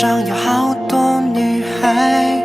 上有好多女孩。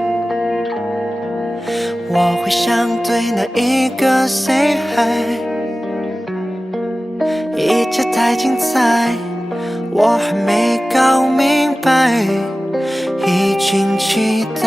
我会想对那一个 say hi，一切太精彩，我还没搞明白，已经期待。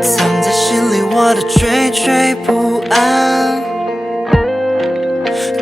藏在心里我的惴惴不安，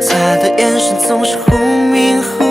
他的眼神总是忽明忽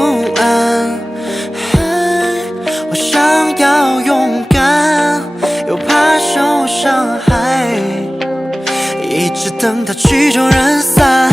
等到曲终人散。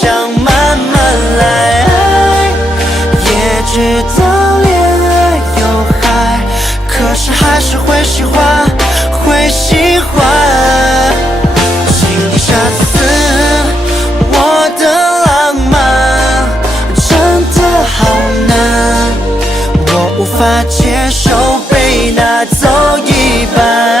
无法接受被拿走一半，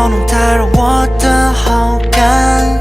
天好冷，它让我的好感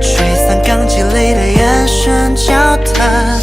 吹散刚积累的眼神交谈。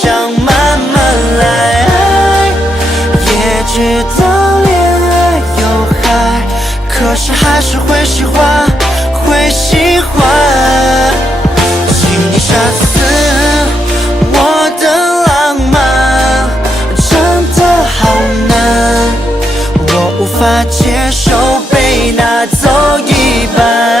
无法接受被拿走一半。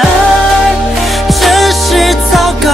真是糟糕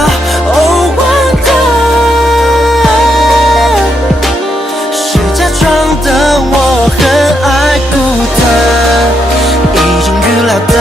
，oh 完蛋，是假装的我很爱孤单，已经预料到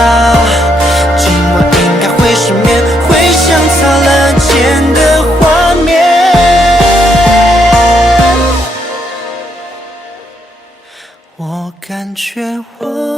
感觉我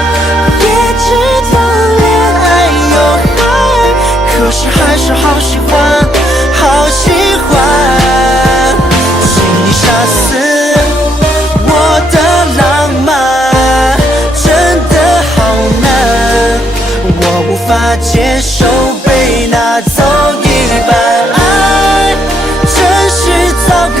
无法接受被拿走一半。爱真是糟糕，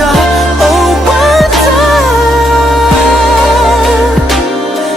哦完蛋，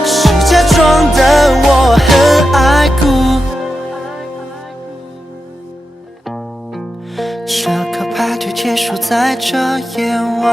是假装的我很爱孤。这个派对结束在这夜晚。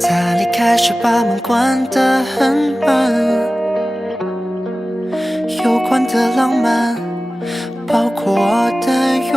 他离开时把门关得很慢，有关的浪漫，包括我的